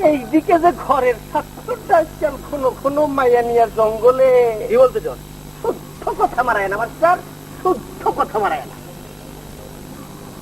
এইদিকে যে ঘরের ছাত্রটা আজকাল ঘন মাইয়া নিয়ে জঙ্গলে। কি বলতে চান শুদ্ধ কথা মারায় না মাস্টার। শুদ্ধ কথা মারায় না।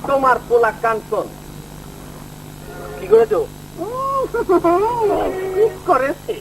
তোমার পোলা কাঞ্চন। কি করেছ? কি করেছে?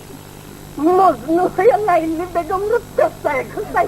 মজনু হইয়া লাইলি বেগম পেশায় ঘুষাই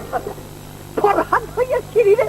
ফরহাদ হইয়া সিঁড়িরে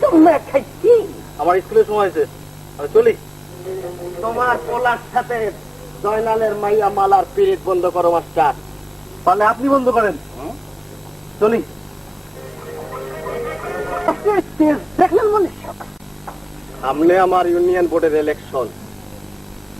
তোমরা খাইছি। আমার স্কুলের সময় হয়েছে। চলি। তোমার পোলার সাথে জয়নালের মাইয়া মালার পিরিত বন্ধ করো, মাস্টার। তাহলে আপনি বন্ধ করেন। চলি। দেখলেন মনে? সামনে আমার ইউনিয়ন বোর্ডের ইলেকশন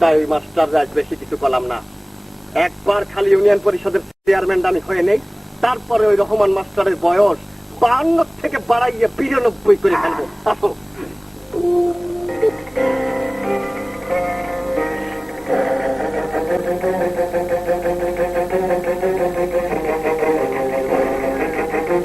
তাই ওই মাস্টার রাজ বেশি কিছু করলাম না। একবার খালি ইউনিয়ন পরিষদের চেয়ারম্যান আমি হয়ে নেই, তারপরে ওই রহমান মাস্টারের বয়স বান্ন থেকে বাড়াইয়ে বিরানব্বই করে ফেলব। আসো।